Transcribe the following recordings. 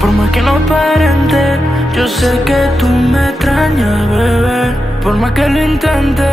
Por más que no aparente, yo sé que tú me extrañas, bebé. Por más que lo intente,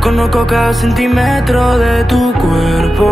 conozco cada centímetro de tu cuerpo.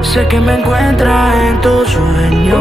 Sé que me encuentras en tu sueño.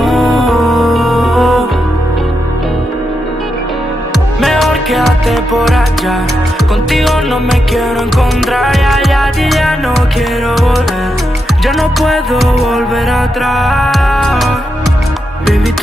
Mejor quédate por allá. Contigo no me quiero encontrar. Ya, ya, ya, ya no quiero volver. Ya no puedo volver atrás.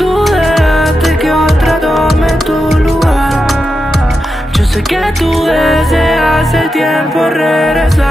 Tú dejaste que otra tome tu lugar. Yo sé que tú deseas el tiempo regresar.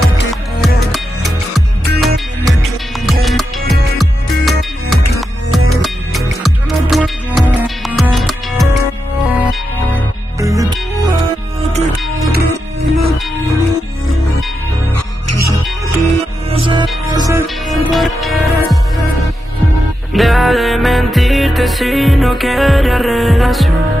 Deja de mentirte si no quieres relación.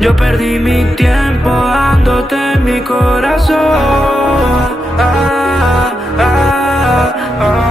Yo perdí mi tiempo dándote mi corazón. Ah, ah, ah,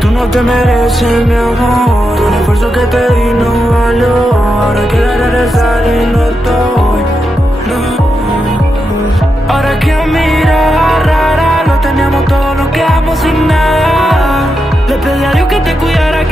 tú no te mereces mi amor. El esfuerzo que te di no valió.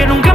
que nunca